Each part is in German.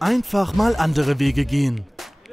Einfach mal andere Wege gehen.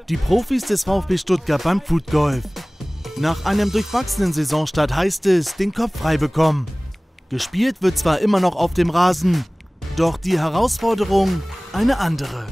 Die Profis des VfB Stuttgart beim Footgolf. Nach einem durchwachsenen Saisonstart heißt es, den Kopf frei bekommen. Gespielt wird zwar immer noch auf dem Rasen, doch die Herausforderung eine andere.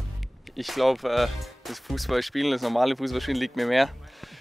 Ich glaube, äh, das Fußballspielen, das normale Fußballspielen liegt mir mehr.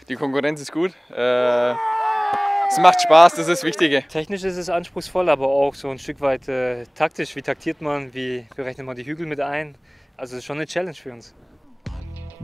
Die Konkurrenz ist gut. Äh, es macht Spaß, das ist das Wichtige. Technisch ist es anspruchsvoll, aber auch so ein Stück weit äh, taktisch. Wie taktiert man, wie berechnet man die Hügel mit ein? Also es ist schon eine Challenge für uns.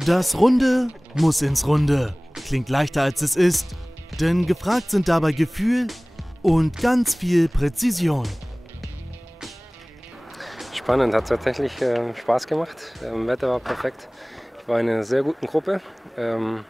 Das Runde muss ins Runde. Klingt leichter als es ist, denn gefragt sind dabei Gefühl und ganz viel Präzision. Spannend, hat tatsächlich äh, Spaß gemacht. Ähm, Wetter war perfekt. Ich war in einer sehr guten Gruppe. Ähm,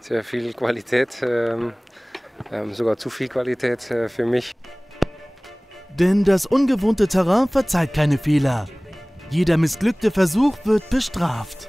sehr viel Qualität, ähm, ähm sogar zu viel Qualität äh, für mich. Denn das ungewohnte Terrain verzeiht keine Fehler. Jeder missglückte Versuch wird bestraft.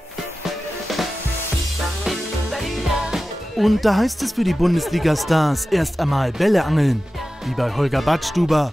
Und da heißt es für die Bundesliga-Stars erst einmal Bälle angeln, wie bei Holger Badstuber,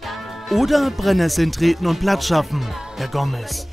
oder Brennnesseln treten und Platz schaffen, Herr Gomez.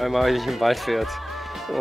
Einmal ich im Wald fährt.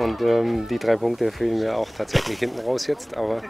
Und ähm, die drei Punkte fehlen mir auch tatsächlich hinten raus jetzt. Aber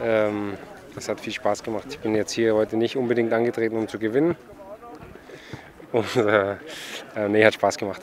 ähm, das hat viel Spaß gemacht. Ich bin jetzt hier heute nicht unbedingt angetreten, um zu gewinnen. Und äh, äh, nee, hat Spaß gemacht.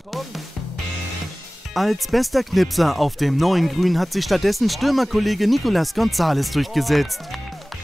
Als bester Knipser auf dem neuen Grün hat sich stattdessen Stürmerkollege Nicolas Gonzalez durchgesetzt.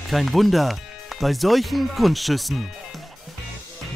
Kein Wunder bei solchen Kunstschüssen.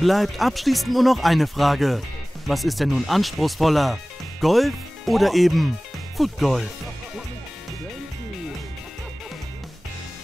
Bleibt abschließend nur noch eine Frage. Was ist denn nun anspruchsvoller? Golf oder eben Footgolf?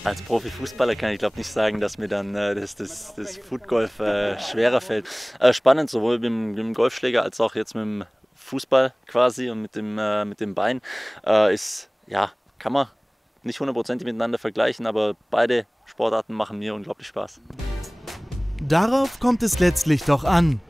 Als Profifußballer kann ich glaube nicht sagen, dass mir dann äh, das, das, das Footgolf äh, schwerer fällt. Äh, spannend, sowohl mit dem, mit dem, Golfschläger als auch jetzt mit dem Fußball quasi und mit dem, äh, mit dem Bein. Äh, ist, ja, kann man nicht hundertprozentig miteinander vergleichen, aber beide Sportarten machen mir unglaublich Spaß. Darauf kommt es letztlich doch an.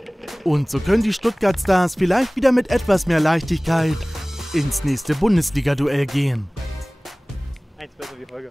Und so können die Stuttgart Stars vielleicht wieder mit etwas mehr Leichtigkeit ins nächste Bundesliga-Duell gehen. Eins besser wie Holger.